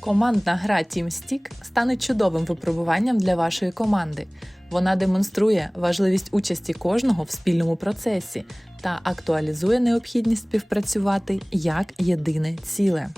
Командна гра TeamStick стане чудовим випробуванням для вашої команди. Вона демонструє важливість участі кожного в спільному процесі та актуалізує необхідність співпрацювати як єдине ціле.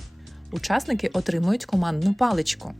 Учасники отримують командну паличку.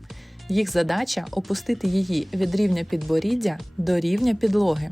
Їх задача опустити її від рівня підборіддя до рівня підлоги.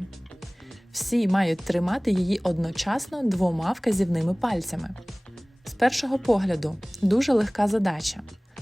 Всі мають тримати її одночасно двома вказівними пальцями. З першого погляду дуже легка задача.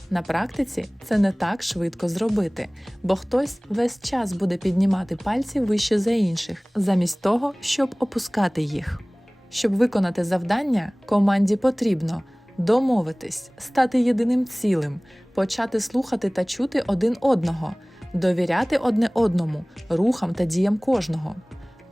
На практиці це не так швидко зробити, бо хтось весь час буде піднімати пальці вище за інших, замість того, щоб опускати їх. Щоб виконати завдання, команді потрібно домовитись, стати єдиним цілим, почати слухати та чути один одного, довіряти одне одному, рухам та діям кожного,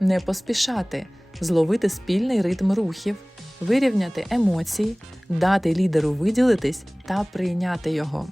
не поспішати, зловити спільний ритм рухів, вирівняти емоції, дати лідеру виділитись та прийняти його.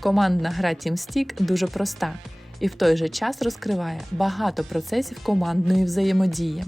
Командна гра TeamStick дуже проста і в той же час розкриває багато процесів командної взаємодії.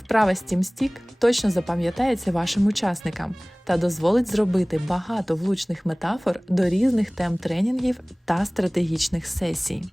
Вправа з TeamStick точно запам'ятається вашим учасникам та дозволить зробити багато влучних метафор до різних тем тренінгів та стратегічних сесій.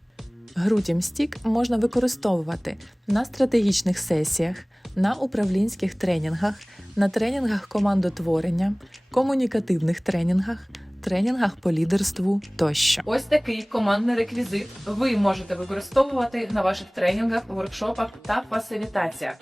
Гру TeamStick можна використовувати на стратегічних сесіях, на управлінських тренінгах, на тренінгах командотворення, комунікативних тренінгах, тренінгах по лідерству тощо. Ось такий командний реквізит ви можете використовувати на ваших тренінгах, воркшопах та фасилітаціях.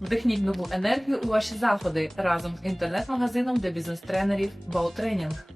Вдихніть нову енергію у ваші заходи разом з інтернет-магазином для бізнес-тренерів Баутренінг.